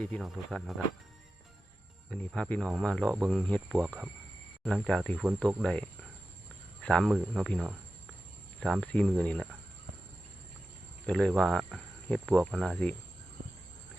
ดีพี่น้องทุกท่านนะครับวันนี้พาพี่น้องมาเลาะเบิงเฮ็ดปวกครับ หลังจากที่ฝนตกได้สามมือเนาะพี่น้องสามสี่มือนี่แหละก็เลยว่าเฮ็ดปวกก็น่าสิ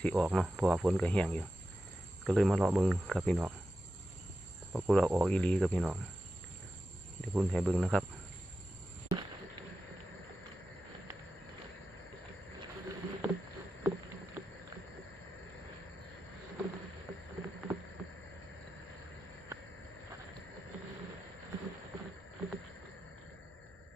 สิออกเนาะเพราะว่าฝนก็แห้งอยู่ ก็เลยมาเลาะเบิงกับพี่น้องปรากฏว่าออกอีหลีกับพี่น้องเดี๋ยวพุ่นให้เบิงนะครับ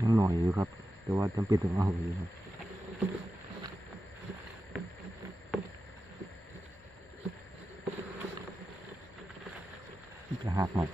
ยังหน่อยอยู่ครับ แต่ว่าจำเป็นต้องเอาอยู่ครับจะหักหน่อย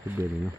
คือเดือนนี้เนาะ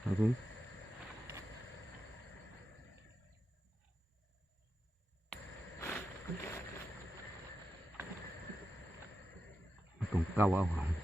เอาสิ ตร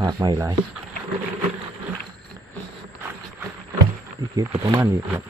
หากใหม่หลายที่เก็บประมาณนี้ครับ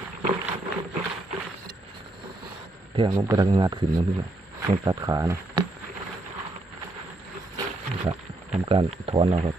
เที่ยงลงกระดังงัดขึ้นนะพี่น้องต้องตัดขานะนี่ครับทำการถอนเอาครับ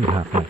มีหักหน่อย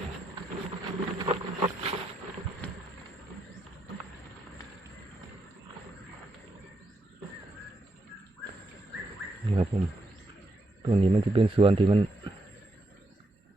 นี่ครับผมตัวนี้มันจะเป็นส่วนที่มัน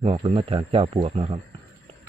งอกขึ้นมาจากเจ้าปลวกนะครับ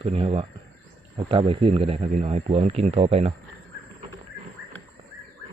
ตัวนี้เขาก็เอากลับไปขึ้นก็ได้ครับพี่น้องให้ปลวกมันกินต่อไปเนาะ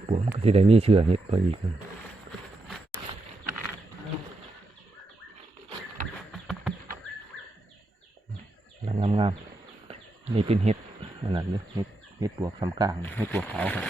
ปลวกมันก็จะได้มีเชื้อเห็ดไปอีกงามงามๆนี่เป็นเห็ดอันนั้นเนี่ยเห็ดเห็ดปวกสำกลางเห็ดปวกขาวครับ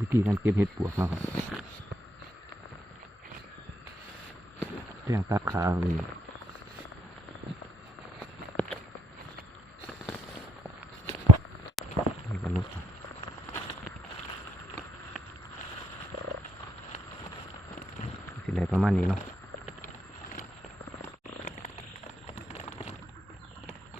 วิ ธีการเก็บเห็ดปวกนะครับเรื่องตัดขาเลยนี่ก็ลุกสิเลยประมาณนี้เนาะ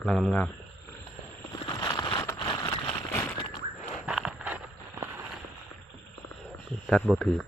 กำลังงามตัดบ่ถือ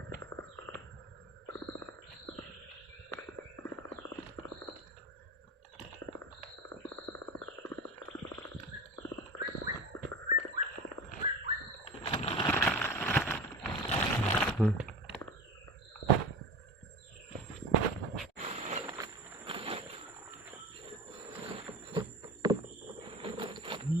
ส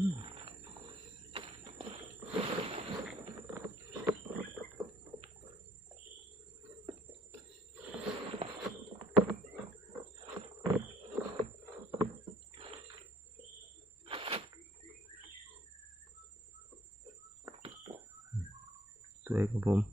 วยครับผม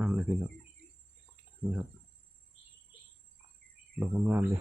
งามเลยพี่น้องนี่ครับดอกงามเลย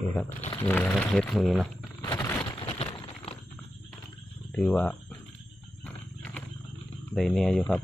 นี่ครับนี่นะครับเฮ็ดมือเนาะถือว่าได้แน่อยู่ครับ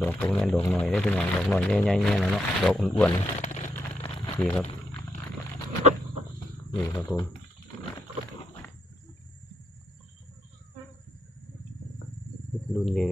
ดอกพวกนี้ดอกหน่อยได้เป็นหน่อยดอกหน่อยใหญ่ๆเนี่ยนะเนาะดอกอ้วนๆนี่ครับนี่ครับผม รุ่นนี้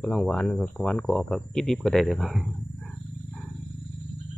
กำลังหวานครับหวานกรอบแบบกินดิบก็ได้เลยครับ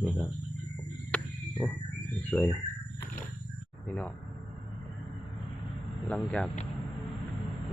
นี่ครับโอ้สวยพี่น้องหลังจาก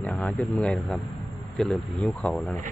อยาหาจนเมื่อยแล้วครับจะเริ่มสิหิวเข่าแล้วเนาะ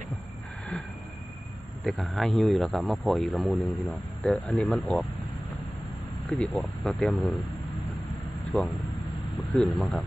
แต่ก็หายหิวอีกแล้วครับมาพออีกละมูหนึงพี่น้องแต่อันนี้มันออกคือสิออกตั้งแต่มือช่วงเมื่อคืนมั้งครับ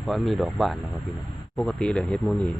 เพราะมีดอกบานนะครับพี่น้องปกติเลยเฮ็ดมูนี่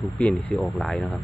ทุกปีนี่สิออกหลายนะครับ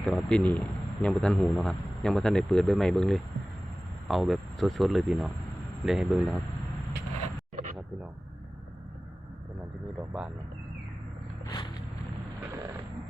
แต่ว่าปีนี้ยังบ่ทันหูนะครับ ยังบ่ทันได้เปิดใบใหม่เบิ่งเลย เอาแบบสดๆเลยพี่น้องได้ให้เบิ่งนะครับนี่ครับพี่น้องตอนนั้นที่มีดอกบานเนาะ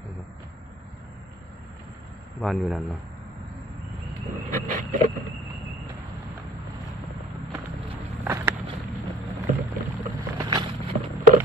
นี่ครับบานอยู่นั่นเนาะ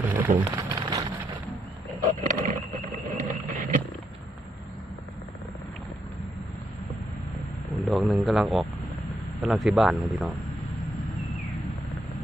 นี่ครับผม ดอ กำลังออกกำลังสีบานของพี่น้อง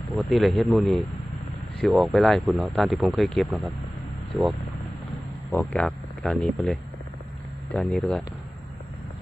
ปกติเลยเฮ็ดมูนี่สิออกไปไล่พุ่นเนาะตามที่ผมเคยเก็บนะครับสิออกออกจากจากนี้ไปเลยจากนี้แล้วก็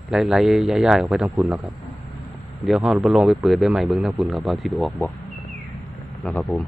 ไล่ไล่ย้ายๆออกไปทางพุ่นเนาะครับ เดี๋ยวห้องลองไปเปิดใบใหม่เบิ้งทางพุ่นครับว่าสิออกบอกนะครับผม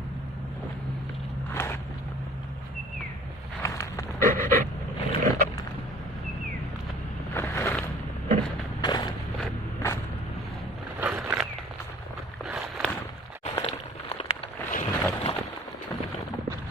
นะครับ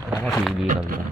แล้วก็ทีดีครับนี่นะ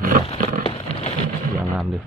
อย่ามเลย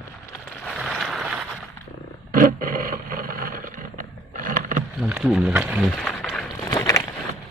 มันจุ่มเลยครับนี่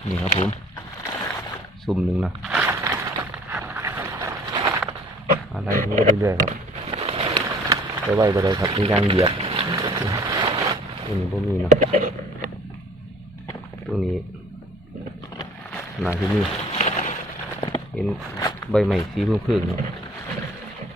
นี่ครับผมซุ่มหนึ่งนะอะไรนี้ก็เรื่อยๆครับไปไว้ไปเลยครับมีการเหยียบตรงนี้ก็มีเนะตรงนี้หนาที่นี่เห็นใบใหม่สีเพิ่งๆเนาะโอ้ย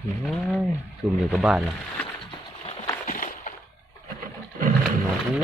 ซุ่มอยู่กับบ้านนะเนาะอู้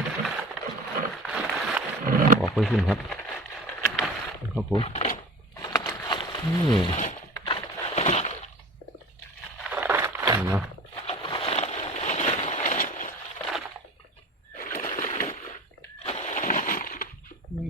ออกไปขึ้นครับ ครับผมนี่เนาะ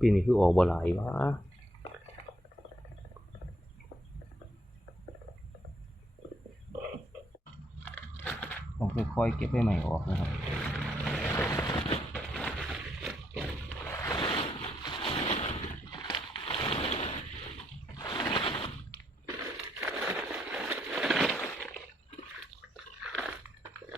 ปีนี้คือออกบ่หลายวะต้ อยเก็บให้ใหม่ออกนะครับ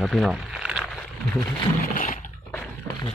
ครับพี่น้อง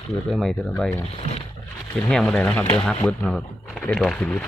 เกิดไว้ใหม่เทละใบครับเป็นแห้งมาได้แล้วครับ เดี๋ยวฮักเบิดนะครับได้ดอกสิรุด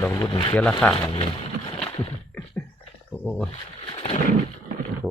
ดอกรุดมันเสียราคาอย่างนี้โอ้โหโอ้โห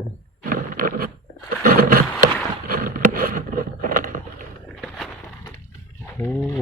โอ้โห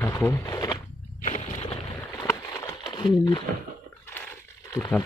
ครับผมสุดครับ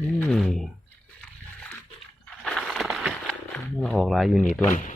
นี่มันออกหลายอยู่นี่ตัวนี้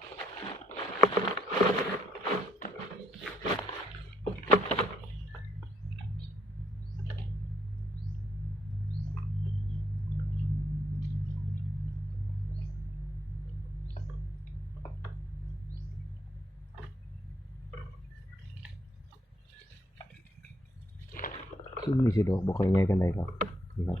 ซึ่งมีสีดอกบ่ค่อยใหญ่กันได้ครับนี่ครับ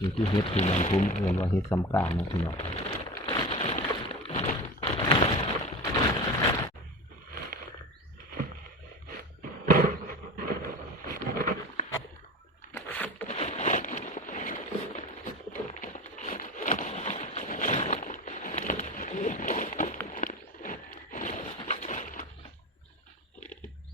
นี่คือเฮ็ดที่มันคุ้มเรียนว่าเฮ็ดสำกลางนะพี่น้อง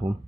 ค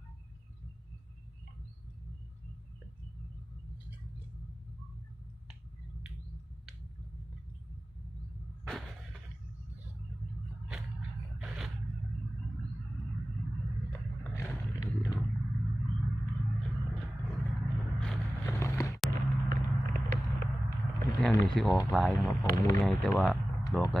นวนี้สิออกหลายนะครับออกมูใหญ่แต่ว่าดอกก็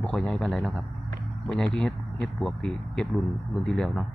บุคคลใหญ่ปานใดนะครับบ่ใหญ่ที่เฮ็ดเฮ็ดปวกที่เก็บรุ่นรุ่นที่แล้วเนาะ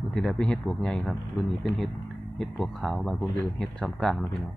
รุ่นที่แล้วเป็นเฮ็ดปวกใหญ่ครับ รุ่นนี้เป็นเฮ็ดเฮ็ดปวกขาวบางผมจะเป็นเฮ็ดซ้ำกลางนะพี่น้อง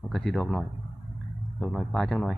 มันก็สิดอกหน่อยดอกหน่อยปลาจังหน่อย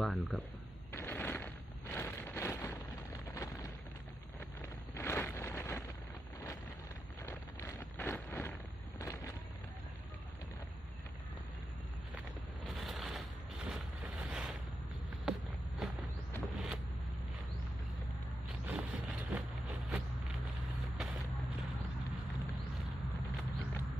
บ้านครับ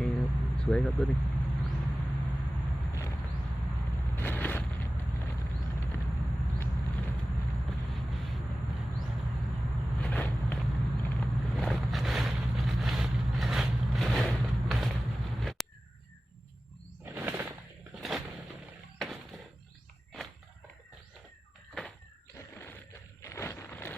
นี่ครับนี่ สวยครับตัวนี้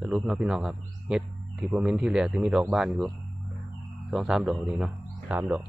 สรุปเนาะ พี่น้องครับเฮ็ดที่ผมเห็นที่แรกที่มีดอกบ้านอยู่สองสามดอกนี่เนาะสามดอก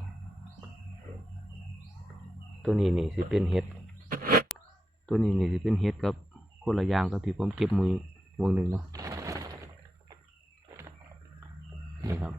ตัวนี้นี่สิเป็นเห็ด ตัวนี้นี่สิเป็นเห็ดกับคนละยางกับที่ผมเก็บมือวงหนึ่งเนาะนี่ครับ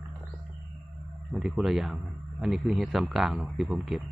มันที่คนละยาง อันนี้คือเห็ดสำกลางเนาะที่ผมเก็บ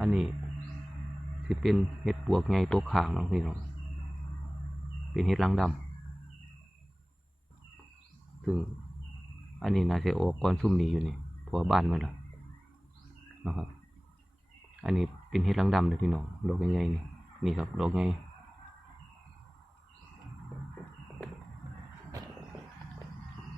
อันนี้สิเป็นเห็ดปวกไงตัวขางเนาะพี่น้องเป็นเห็ดลังดำ ซึ่งอันนี้นาจะออกก่อนซุ่มนี้อยู่นี่เพราะว่าบ้านมันละนะครับ อันนี้เป็นเห็ดลังดำเลยพี่น้องดอกใหญ่ๆนี่นี่ครับดอกใหญ่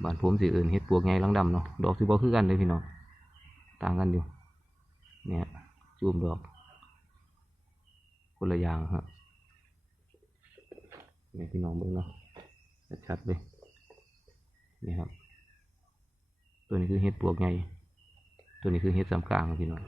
บ้านผมสิเอินเห็ดปวกใหญ่ลังดำเนาะดอกสิบ่คือกันเลยพี่น้องต่างกันอยู่เนี่ยจูมดอก คนละอย่างครับเนี่ยพี่น้องเบิ่งเนาะชัดเลย นี่ครับ ตัวนี้คือเห็ดปวกไงตัวนี้คือเห็ดสำกลางพี่น้อง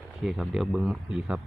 โอเคครับเดี๋ยวเบิ้งอีกครับ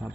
ครับ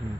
อืม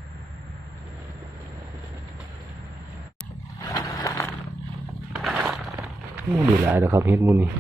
โอ้ดีหลายแล้วครับเฮ็ดมูนี่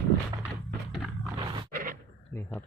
นี่ครับ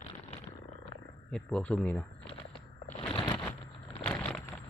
เฮ็ดปวกซุ่มนี่เนาะ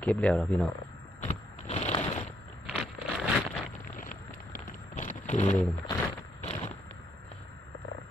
เก็บแล้วแล้วพี่น้องซุ่มหนึ่ง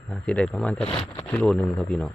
น่าสิได้ประมาณจักกิโลหนึ่งครับพี่น้อง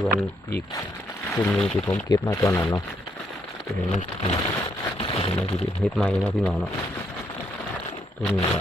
ส่วนอีกซุ่มนึงที่ผมเก็บมาตอนนั้นเนาะตัวนี้มันตัวนี้มันเป็นเฮ็ดใหม่เนาะพี่น้องเนาะ ตัวนี้ก็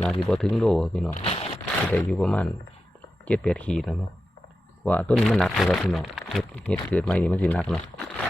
นาสิบ่ถึงโลพี่น้องสิได้อยู่ประมาณเจ็ดแปดขีดแล้วเนาะว่าต้นนี้มันหนักเลยครับพี่น้องเฮ็ดเฮ็ดเกิดใหม่นี่มันสิหนักเนาะ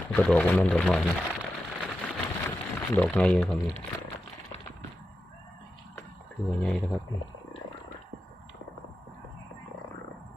มันก็ดอกมันแม่นดอกน้อยนะดอกใหญ่อยู่ครับนี่ถือว่าใหญ่นะครับ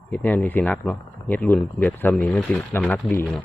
เฮ็ดแนวนี้สิหนักเนาะเฮ็ดรุ่นแบบซ้ำนี้มันสิน้ำหนักดีเนาะ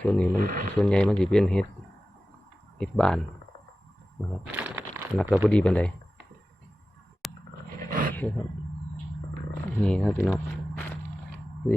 ส่วนนี้มันส่วนใหญ่มันสิเป็นเฮ็ดเฮ็ดบานนะครับ หนักก็พอดีปานใดนี่ครับนี่ครับพี่น้อง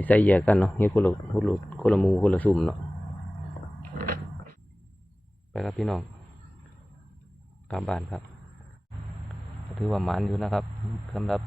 ใส่แยกกันเนาะเฮ็ดคนละคนละคนละมูคนละซุ่มเนาะไปครับพี่น้องกลับบ้านครับถือว่าหมันอยู่นะครับสำหรับ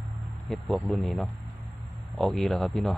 เฮ็ดปวกรุ่นนี้เนาะออกอีกแล้วครับพี่น้อง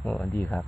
โอ้ดีครับ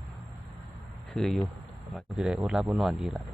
คืออยู่มันจะได้อดรับอดนอนดีละ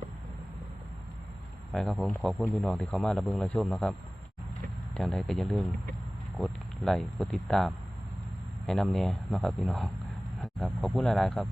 ครับผมขอบคุณพี่น้องที่เข้ามาระเบิ่งระชมนะครับอย่างใดก็อย่าลืมกดไลค์กดติดตาม ให้นำแน่เนะครับพี่น้องครับขอบคุณหลาย ๆ ครับ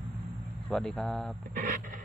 สวัสดีครับ